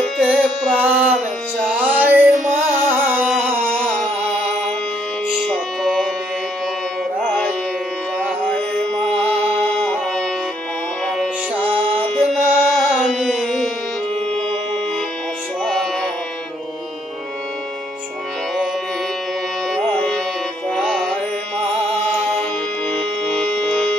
যেতে প্রাণ চাই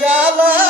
জ্বালা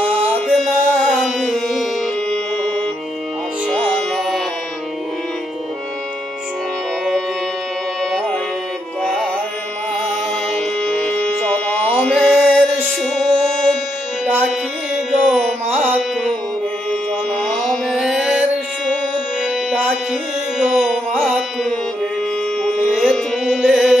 জনমের সুদ ডাকি গো মাতুরে জনমের সুদ ডাকি গো মাতুরে তুলে তুলে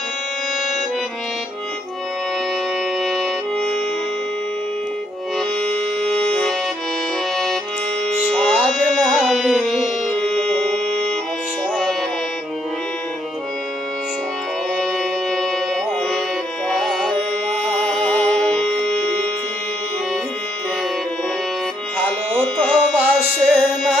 ভালো তো বাসে না,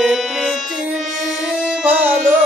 এ পৃথিবী ভালো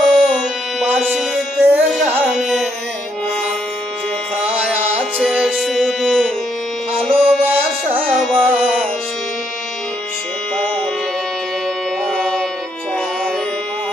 বাসিতে জানে না। আছে শুধু ভালোবাসাবাসি সেটা যেতে চায় না।